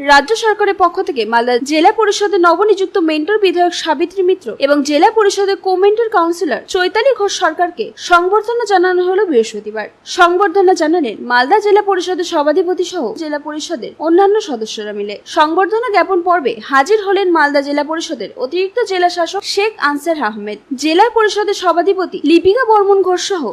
রাজ্য সরকারের পক্ষ থেকে মালদা জেলা পরিষদের নবনিযুক্ত মেন্টর বিধায়ক সাবিত্রী মিত্র এবং জেলা পরিষদের কো-মেন্টর কাউন্সিলর চৈতালি ঘোষ সরকারকে সংবর্ধনা জানানো হলো বৃহস্পতিবার। সংবর্ধনা জানালেন মালদা জেলা পরিষদের সভাধিপতি সহ জেলা পরিষদের অন্যান্য সদস্যরা মিলে। সংবর্ধনা জ্ঞাপন পর্বে হাজির হলেন মালদা জেলা পরিষদের অতিরিক্ত জেলা শাসক শেখ আনসার আহমেদ, জেলা পরিষদের সভাধিপতি লিপিকা বর্মন ঘোষ সহ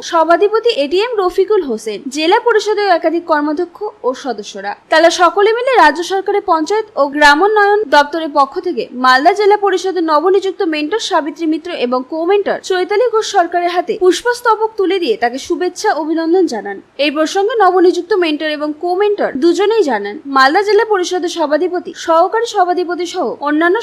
সভাধিপতি এটিএম রফিকুল হোসেন, জেলা পরিষদের একাধিক কর্মাধ্যক্ষ ও সদস্যরা। তারা সকলে মিলে রাজ্য সরকারের পঞ্চায়েত ও গ্রামোন্নয়ন দপ্তরের পক্ষ থেকে মালদা জেলা পরিষদের নবনিযুক্ত মেন্টর সাবিত্রী মিত্র এবং কো মেন্টর চৈতালি ঘোষ সরকারের হাতে পুষ্পস্তবক তুলে দিয়ে তাকে শুভেচ্ছা, অভিনন্দন জানান। এই প্রসঙ্গে নবনিযুক্ত মেন্টর এবং কো মেন্টর দুজনেই জানান, মালদা জেলা পরিষদের সভাধিপতি, সহকারী সভাধিপতি সহ অন্যান্য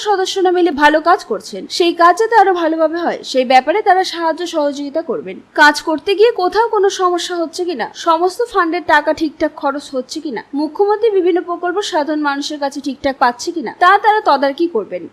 সদস্যরা মিলে ভালো কাজ করছেন। সেই কাজ যাতে আরও ভালোভাবে হয়, সেই ব্যাপারে তারা সাহায্য সহযোগিতা করবেন। কাজ করতে গিয়ে কোথাও কোনো সমস্যা হচ্ছে কিনা, সমস্ত ফান্ডের টাকা ঠিকঠাক খরচ হচ্ছে কিনা, মুখ্যমন্ত্রী বিভিন্ন প্রকল্প সাধারণ মানুষের কাছে ঠিকঠাক পাচ্ছে কিনা তা তারা তদারকি করবেন।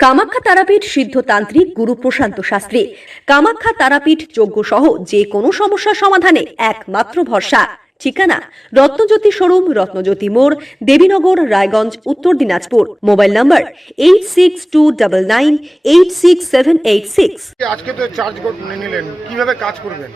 কামাখ্যা তারাপীঠ সিদ্ধতান্ত্রিক গুরু প্রশান্ত শাস্ত্রী। কামাখ্যা তারাপীঠ যজ্ঞ সহ যে কোনো সমস্যার সমাধানে একমাত্র ভরসা। ঠিকানা রত্নজ্যোতি শোরুম রত্নজ্যোতি মোড় Devinagar Raiganj Uttar Dinajpur. Mobile number eight six two double nine eight six seven eight six. আজকে তো চার্জ নিলেন কীভাবে কাজ করবেন?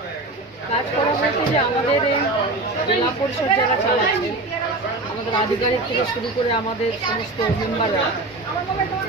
কাজ করা যে আমাদের এই জেলা পরিষদ যারা চালাচ্ছে আমাদের আধিকারিক থেকে শুরু করে আমাদের সমস্ত মেম্বাররা,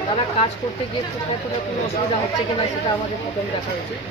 তারা কাজ করতে গিয়ে কোথাও কোনো অসুবিধা হচ্ছে কিনা সেটা আমাদের প্রথম দেখা উচিত।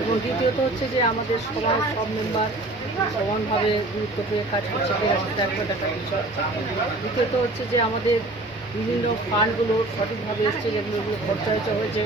এবং দ্বিতীয়ত হচ্ছে যে আমাদের সবাই সব মেম্বার সমানভাবে গুরুত্ব পেয়ে কাজ করছে কিনা সেটা একটা দেখার বিষয় দ্বিতীয়ত হচ্ছে যে আমাদের বিভিন্ন ফান্ডগুলো সঠিকভাবে এসছে, যেগুলো যেগুলো খরচায়িত হয়েছে।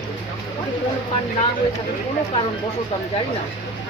যদি কোনো ফান্ড না হয়ে থাকে, কোনো কারণ বশত আমি জানি না,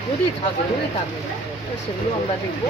যদি থাকে যদি থাকে সেগুলো আমরা দেখব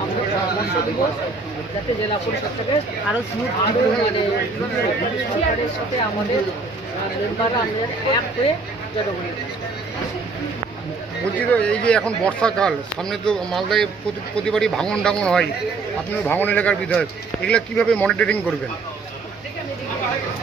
আমরা পরামর্শ দেবো যাতে জেলা পরিষদটাকে আরও আরও মানে সরকারের সাথে আমাদের মেম্বাররা আমরা এক হয়ে জনগণের বলছি এই যে এখন বর্ষাকাল, সামনে তো মালদায় প্রতি- প্রতিবারই ভাঙন টাঙন হয়। আপনি ভাঙন এলাকার বিধায়ক, এগুলো কীভাবে মনিটরিং করবেন?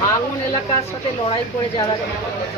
ভাঙন এলাকার সাথে লড়াই করে যারা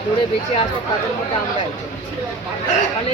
দূরে বেঁচে আসে তাদের মধ্যে আমরা একজন মানে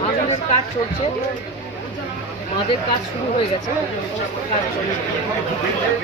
ভাঙনের কাজ চলছে। আমাদের কাজ শুরু হয়ে গেছে। কাজ চলছে।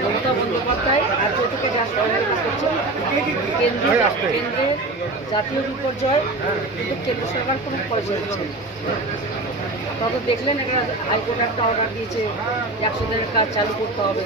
মমতা বন্দ্যোপাধ্যায় রাজ্য থেকে যা সহায়তা করছেন কেন্দ্রে কেন্দ্রে জাতীয় বিপর্যয় কিন্তু কেন্দ্র সরকার কোনো পয়সা দিচ্ছে তবে দেখলেন একটা হাইকোর্ট একটা অর্ডার দিয়েছে একশো দিনের কাজ চালু করতে হবে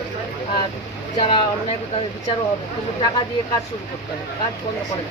আর যারা অন্যায় করে তাদের বিচারও হবে কিন্তু টাকা দিয়ে কাজ শুরু করতে হবে কাজ বন্ধ করে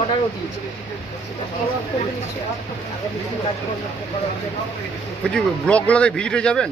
অর্ডারও দিয়েছে। ব্লকগুলোতে ভিজিটে যাবেন?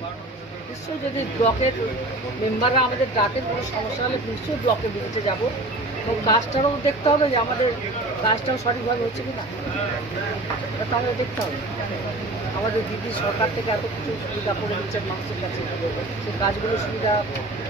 নিশ্চয়ই যদি ব্লকের মেম্বাররা আমাদের ডাকেন কোনো সমস্যা হলে নিশ্চয়ই ব্লকে ভিজিটে যাব। এবং কাজটারও দেখতে হবে যে আমাদের কাজটাও সঠিকভাবে হচ্ছে কি না এটা তো আমাদের দেখতে হবে। আমাদের দিদি সরকার থেকে এত কিছু সুবিধা করে দিচ্ছেন মানুষের কাছে। সেই কাজগুলো সুবিধা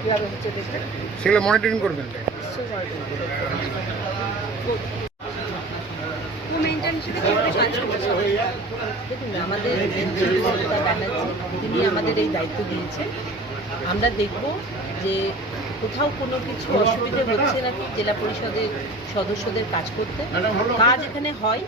কীভাবে হচ্ছে দেখতে? সেগুলো মনিটরিং করবেন। দেখুন আমাদের তিনি আমাদের এই দায়িত্ব দিয়েছেন। আমরা দেখব যে কোথাও কোনো কিছু অসুবিধে হচ্ছে নাকি জেলা পরিষদের সদস্যদের কাজ করতে? কাজ এখানে হয়,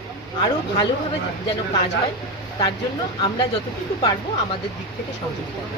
আরও ভালোভাবে যেন কাজ হয়, তার জন্য আমরা যতটুকু পারব আমাদের দিক থেকে সহযোগিতা করব।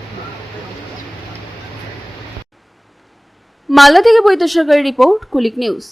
মালদা থেকে বৈদ্য সরকারের রিপোর্ট, কুলিক নিউজ।